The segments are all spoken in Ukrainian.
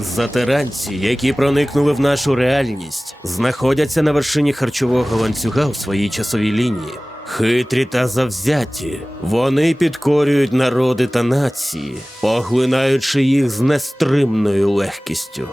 Затиранці, які проникнули в нашу реальність, знаходяться на вершині харчового ланцюга у своїй часовій лінії. Хитрі та завзяті, вони підкорюють народи та нації, поглинаючи їх з нестримною легкістю.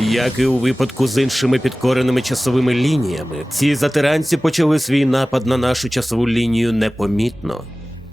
Як і у випадку з іншими підкореними часовими лініями, ці затиранці почали свій напад на нашу часову лінію непомітно.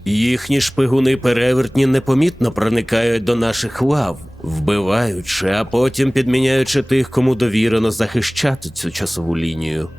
Їхні шпигуни перевертні непомітно проникають до наших лав, вбиваючи, а потім підміняючи тих, кому довірено захищати цю часову лінію.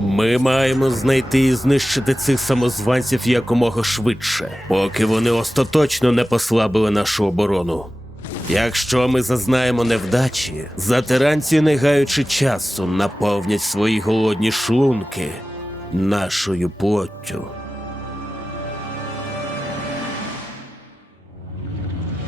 Ми маємо знайти і знищити цих самозванців якомога швидше, поки вони остаточно не послабили нашу оборону. Якщо ми зазнаємо невдачі, затиранці, не гаючи часу, наповнять свої голодні шлунки нашою плоттю.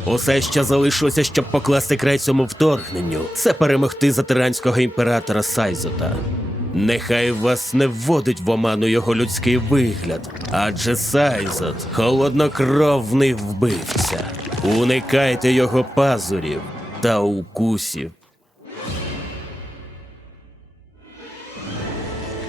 Усе, що залишилося, щоб покласти край цьому вторгненню, це перемогти затиранського імператора Сайзота. Нехай вас не вводить в оману його людський вигляд, адже Сайзот холоднокровний вбивця. Уникайте його пазурів та укусів.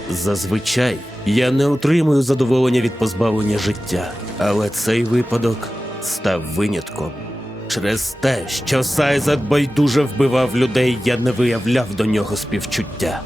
Зазвичай я не отримую задоволення від позбавлення життя, але цей випадок став винятком. Через те, що Сайзад байдуже вбивав людей, я не виявляв до нього співчуття.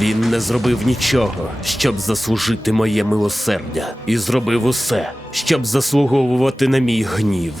Він не зробив нічого, щоб заслужити моє милосердя, і зробив усе, щоб заслуговувати на мій гнів.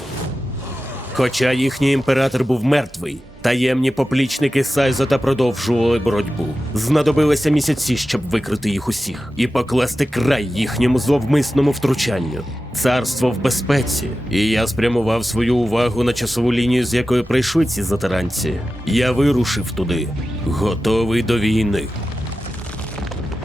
Хоча їхній імператор був мертвий, таємні поплічники Сайзота продовжували боротьбу. Знадобилися місяці, щоб викрити їх усіх і покласти край їхньому зловмисному втручанню. Царство в безпеці, і я спрямував свою увагу на часову лінію, з якої прийшли ці затаранці. Я вирушив туди, готовий до війни.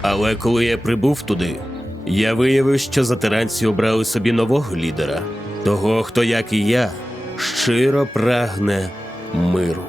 Але коли я прибув туди, я виявив, що затиранці обрали собі нового лідера, того, хто, як і я, щиро прагне миру.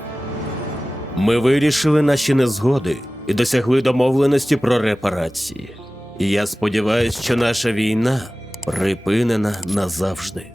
Ми вирішили наші незгоди і досягли домовленості про репарації. І я сподіваюся, що наша війна припинена назавжди.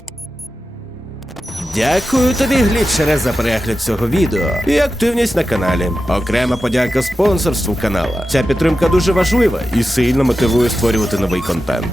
Дякую тобі, глітчере, за перегляд цього відео і активність на каналі. Окрема подяка спонсорству канала. Ця підтримка дуже важлива і сильно мотивує створювати новий контент.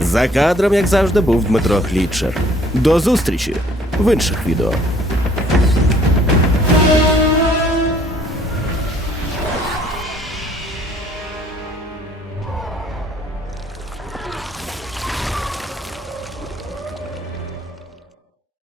За кадром, як завжди, був Дмитро Глітчер. До зустрічі в інших відео.